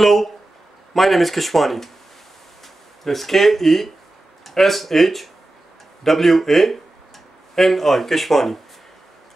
Hello, my name is Keshwani. That's K-E-S-H-W-A-N-I, Keshwani.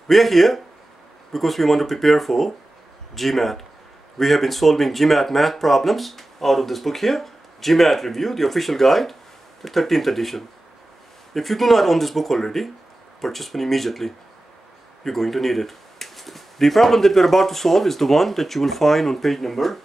We are here because we want to prepare for GMAT. We have been solving GMAT math problems out of this book here, GMAT Review, the official guide, the 13th edition. If you do not own this book already, purchase one immediately. You're going to need it. The problem that we're about to solve is the one that you will find on page number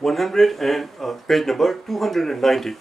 100 and uh, page number 290.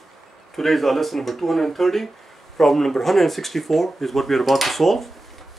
Today is our lesson number 230. Problem number 164 is what we are about to solve.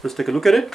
Let's take a look at it.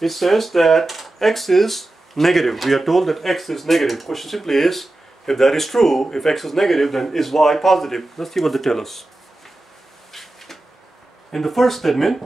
It says that x is negative. We are told that x is negative. Question simply is, if that is true, if x is negative, then is y positive? Let's see what they tell us. In the first statement,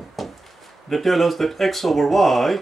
they tell us that x over y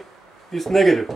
is negative.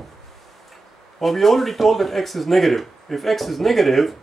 Well, we already told that x is negative. If x is negative,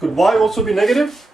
could y also be negative?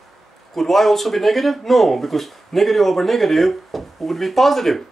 Could y also be negative? No, because negative over negative would be positive.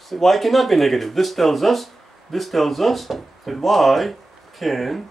So y cannot be negative. This tells us, this tells us that y can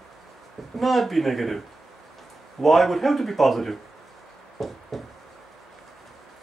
not be negative. y would have to be positive.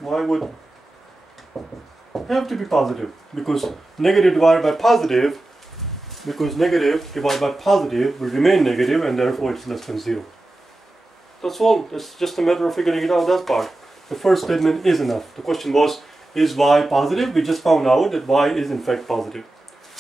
y would have to be positive because negative divided by positive because negative divided by positive will remain negative and therefore it's less than 0. That's all. It's just a matter of figuring it out that part. The first statement is enough. The question was, is y positive? We just found out that y is in fact positive.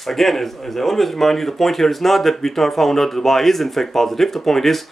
Again, as, as I always remind you, the point here is not that we found out that y is in fact positive. The point is,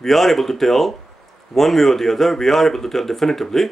we are able to tell one way or the other, we are able to tell definitively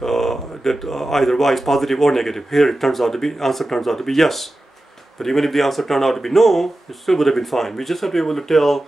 uh, that uh, either y is positive or negative. Here it turns out to be, answer turns out to be yes. But even if the answer turned out to be no, it still would have been fine. We just have to be able to tell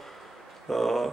uh,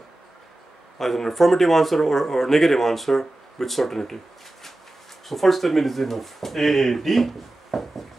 either an affirmative answer or, or a negative answer with certainty. So first statement is enough. A, A, D,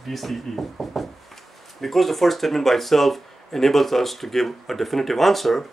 B, C, E. Because the first statement by itself enables us to give a definitive answer,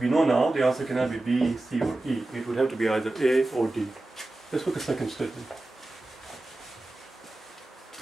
we know now the answer cannot be B, C, or E. It would have to be either A or D. Let's look at the second statement.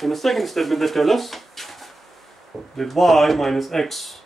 In the second statement, they tell us that y minus x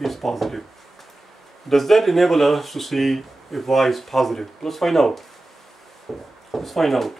is positive. Does that enable us to see if y is positive? Let's find out. Let's find out.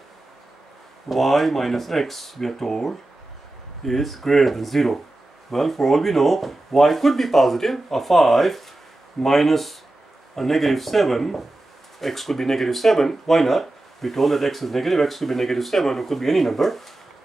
y minus x, we are told, is greater than 0. Well, for all we know, y could be positive, a 5 minus a negative 7, x could be negative 7, why not? We told that x is negative, x could be negative 7, it could be any number,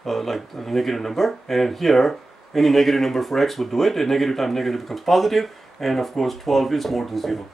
uh, like a negative number, and here any negative number for x would do it. A negative times negative becomes positive, and of course 12 is more than 0.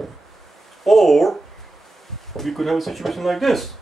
Or we could have a situation like this.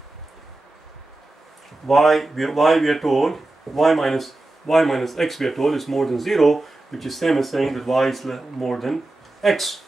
y we are, y we are told y minus y minus x we are told is more than 0, which is same as saying that y is more than x.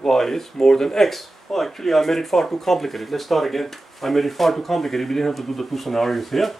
y is more than x. Oh, actually I made it far too complicated. Let's start again. I made it far too complicated. We didn't have to do the two scenarios here.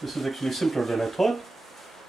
This is actually simpler than I thought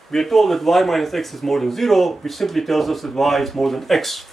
we are told that y minus x is more than 0, which simply tells us that y is more than x.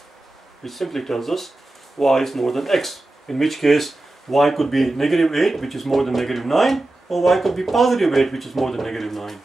Which simply tells us y is more than x. In which case, y could be negative 8, which is more than negative 9, or y could be positive 8, which is more than negative 9.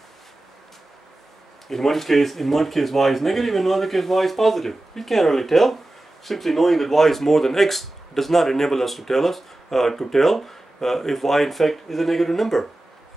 In one case, in one case y is negative, in another case y is positive. We can't really tell. Simply knowing that y is more than x does not enable us to tell us uh, to tell uh, if y in fact is a negative number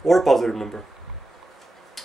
or a positive number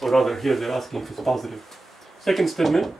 or rather here they're asking if it's positive. Second statement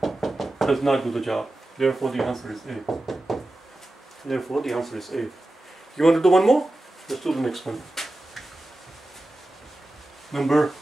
does not do the job. Therefore the answer is A. Therefore the answer is A. You want to do one more? Let's do the next one. Number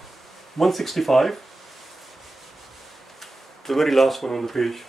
165. The very last one on the page.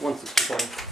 165.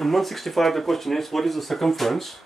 In 165 the question is what is the circumference?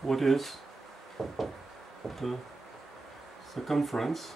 What is the circumference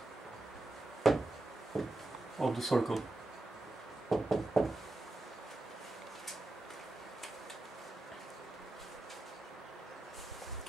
of the circle?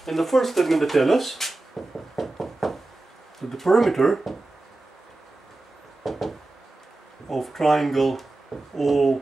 In the first statement they tell us that the perimeter of triangle O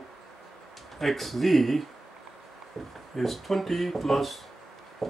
xz is 20 plus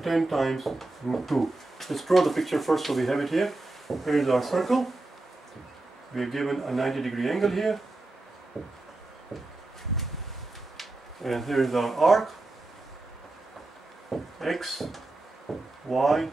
10 times root 2. Let's draw the picture first so we have it here. Here is our circle. We are given a 90 degree angle here. And here is our arc. X, Y,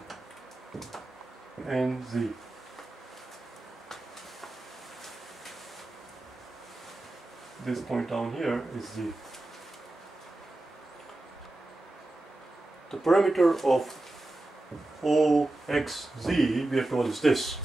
and Z. This point down here is Z. The perimeter of OXZ we are told is this.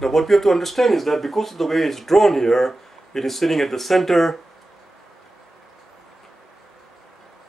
Now what we have to understand is that because of the way it's drawn here, it is sitting at the center.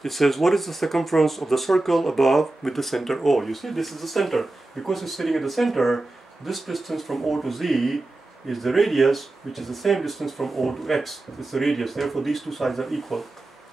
It says what is the circumference of the circle above with the center O. You see this is the center. Because it's sitting at the center, this distance from O to Z is the radius which is the same distance from O to X. It's the radius. Therefore these two sides are equal.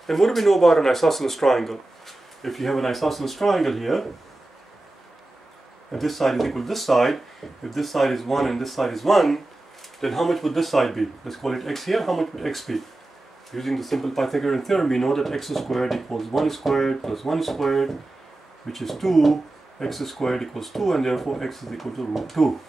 And what do we know about an isosceles triangle? If you have an isosceles triangle here, and this side is equal to this side, if this side is 1 and this side is 1, then how much would this side be? Let's call it x here, how much would x be? Using the simple Pythagorean theorem, we know that x squared equals 1 squared plus 1 squared, which is 2, x squared equals 2, and therefore x is equal to root 2.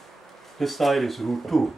This side is root 2.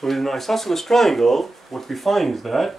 So in an isosceles triangle, what we find is that,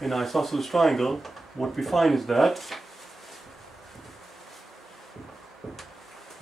in an isosceles triangle, what we find is that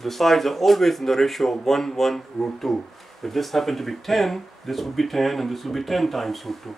the sides are always in the ratio of 1, 1, root 2. If this happened to be 10, this would be 10 and this would be 10 times root 2,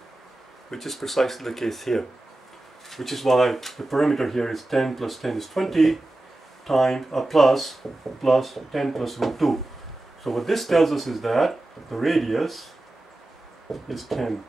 which is precisely the case here. Which is why the perimeter here is 10 plus 10 is 20 times a plus plus 10 plus root 2. So what this tells us is that the radius is 10.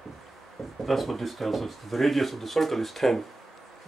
That's what this tells us. The radius of the circle is 10.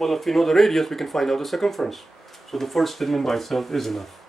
Well, if we know the radius, we can find out the circumference. So the first statement by itself is enough.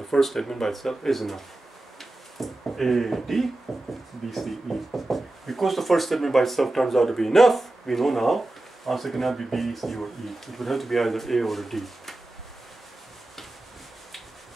The first statement by itself is enough. A, D, B, C, E. Because the first statement by itself turns out to be enough, we know now answer cannot be B, C, or E. It would have to be either A or D.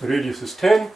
The radius is 10,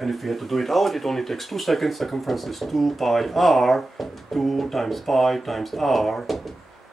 and if we had to do it out, it only takes 2 seconds. Circumference is 2 pi r, 2 times pi times r.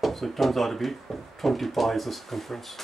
So it turns out to be 20 pi is the circumference.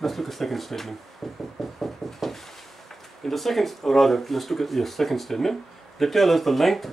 Let's look at the second statement. In the second, or rather, let's look at the yes, second statement. They tell us the length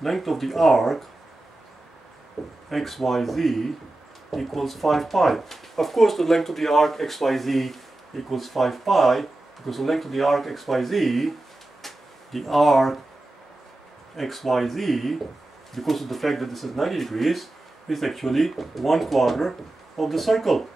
length of the arc xyz equals 5 pi. Of course, the length of the arc xyz equals 5 pi because the length of the arc xyz, the arc xyz, because of the fact that this is 90 degrees, is actually 1 quarter of the circle.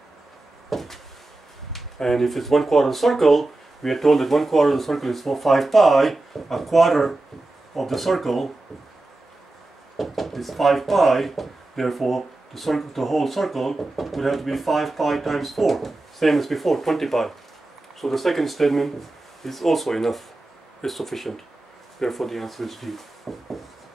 And if it's one quarter of the circle, we are told that one quarter of the circle is 5 pi, a quarter of the circle is 5 pi, therefore the, circle, the whole circle would have to be 5 pi times 4, same as before, 20 pi. So the second statement is also enough, is sufficient. Therefore the answer is D.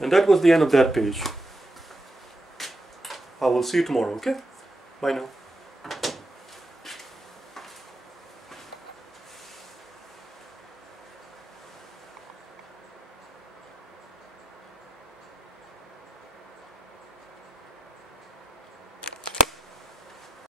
And that was the end of that page. I will see you tomorrow, okay? Bye now.